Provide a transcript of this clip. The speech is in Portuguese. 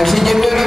A gente é